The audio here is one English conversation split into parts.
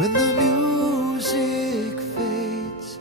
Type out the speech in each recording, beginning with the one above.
When the music fades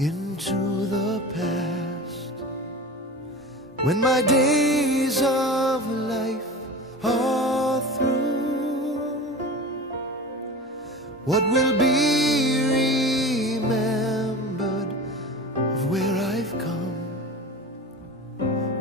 into the past, when my days of life are through, what will be remembered of where I've come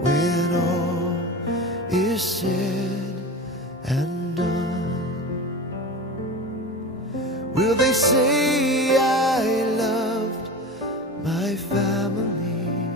when all is said Will they say I loved my family?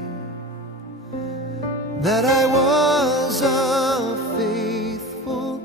That I was a faithful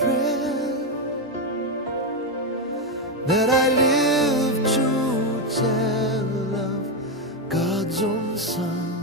friend? That I lived to tell of God's own Son?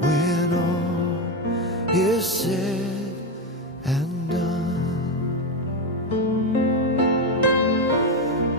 When all is said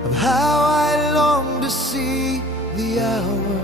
of how I long to see the hour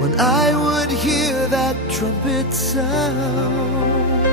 when I would hear that trumpet sound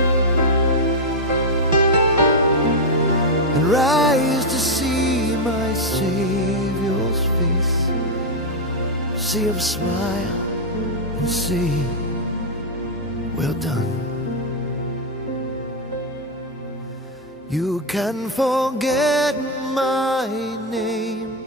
and rise to see my Savior's face, see him smile and say, Well done. Can forget my name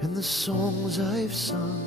and the songs I've sung,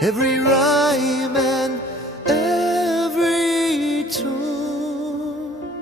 every rhyme and every tune.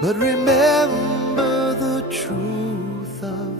But remember the truth of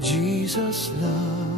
Jesus' love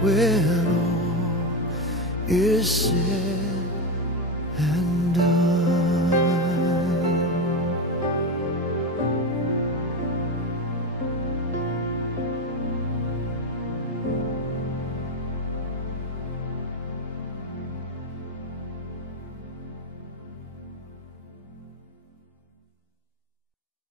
when all is said.